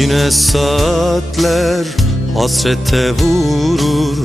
Yine saatler hasrete vurur.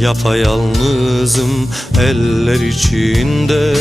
Yapayalnızım eller içinde.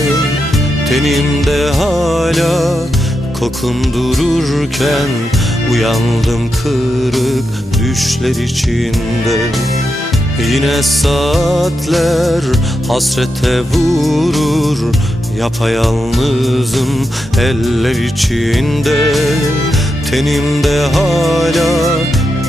Tenimde hala kokun dururken Uyandım kırık düşler içinde. Yine saatler hasrete vurur. Yapayalnızım eller içinde Tenimde hala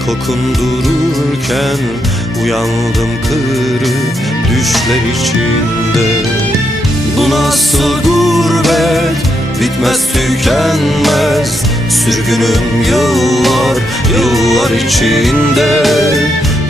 kokun dururken Uyandım kırık düşler içinde. Bu nasıl gurbet bitmez tükenmez. Sürgünüm yıllar yıllar içinde.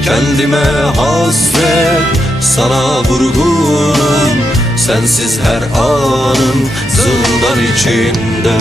Kendime hasret sana vurgunum. Sensiz her anım zindan içinde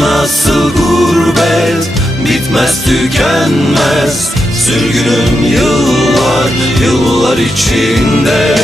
nasıl gurbet? Bitmez tükenmez. Sürgünüm yıllar yıllar içinde.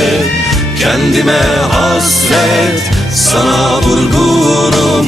Kendime hasret sana vurgunum.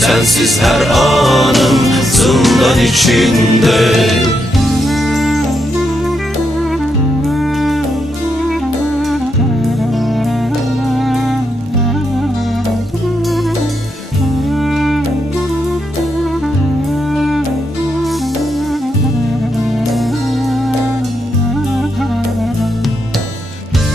Sensiz her anım zindan içinde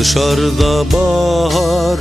Dışarıda bahar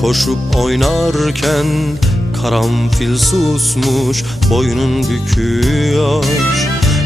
koşup oynarken Karanfil susmuş boynun büküyor.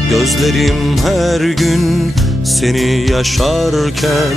Gözlerim her gün seni yaşarken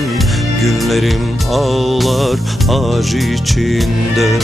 Günlerim ağlar acı içinde.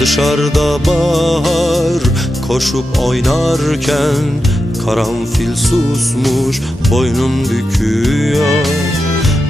Dışarıda bahar koşup oynarken Karanfil susmuş boynun büküyor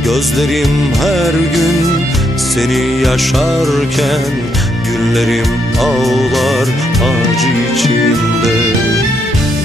Gözlerim her gün seni yaşarken Günlerim ağlar acı içinde.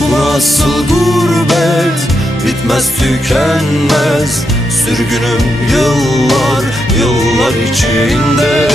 Bu nasıl gurbet? Bitmez tükenmez. Sürgünüm yıllar yıllar içinde.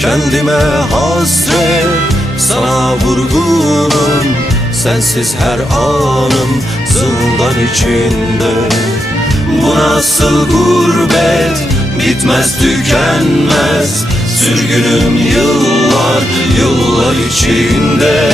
Kendime hasret sana vurgunum. Sensiz her anım zindan içinde bu nasıl gurbet? Bitmez tükenmez. Sürgünüm yıllar yıllar içinde.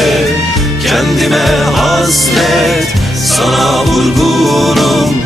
Kendime hasret sana vurgunum.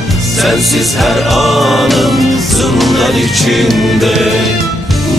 Sensiz her anım zindan içinde.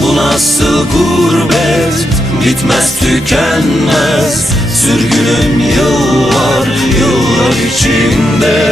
Bu nasıl gurbet? Bitmez tükenmez. Sürgünüm yıllar yıllar içinde.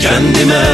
Kendime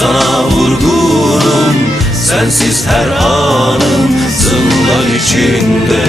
sana vurgunum Sensiz her anım zindan içinde.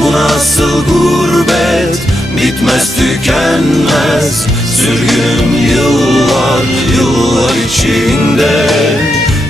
Bu nasıl gurbet bitmez tükenmez Sürgünüm yıllar yıllar içinde.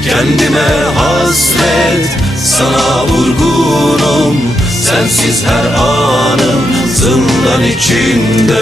Kendime hasret sana vurgunum Sensiz her anım zindan içinde.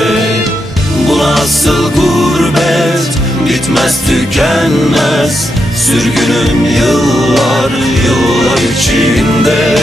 Bu nasıl gurbet bitmez tükenmez. Sürgünüm yıllar yıllar içinde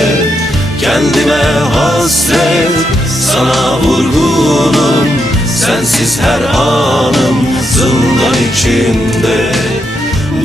Kendime hasret. Sana vurgunum Sensiz her anım zindan içinde.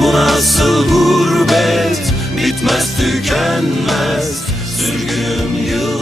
Bu nasıl gurbet? Bitmez tükenmez. Sürgünüm yıllar